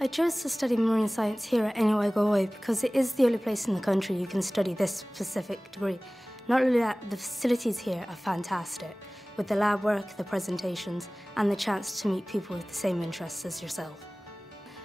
I chose to study marine science here at NUI Galway because it is the only place in the country you can study this specific degree. Not only that, the facilities here are fantastic, with the lab work, the presentations, and the chance to meet people with the same interests as yourself.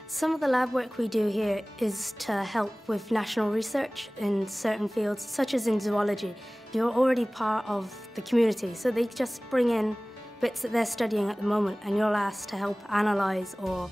Some of the lab work we do here is to help with national research in certain fields, such as in zoology. You're already part of the community, so they just bring in bits that they're studying at the moment, and you're asked to help analyse or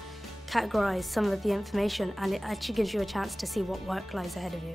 categorise some of the information and it actually gives you a chance to see what work lies ahead of you.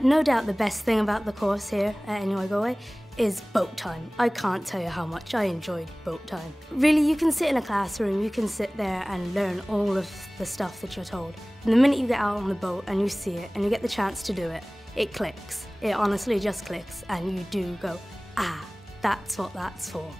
No doubt the best thing about the course here at NUI is boat time. I can't tell you how much I enjoyed boat time. Really, you can sit in a classroom, you can sit there and learn all of the stuff that you're told. And the minute you get out on the boat and you see it and you get the chance to do it, it clicks. It honestly just clicks and you do go, ah, that's what that's for.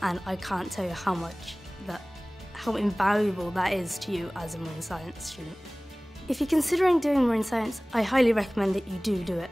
And I can't tell you how much that how invaluable that is to you as a marine science student. If you're considering doing marine science, I highly recommend that you do do it.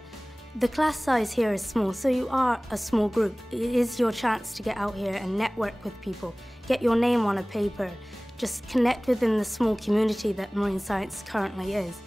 The class size here is small, so you are a small group. It is your chance to get out here and network with people, get your name on a paper, just connect within the small community that marine science currently is.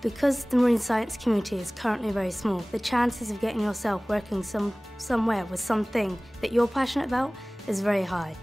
Because the marine science community is currently very small, the chances of getting yourself working some, somewhere with something that you're passionate about is very high.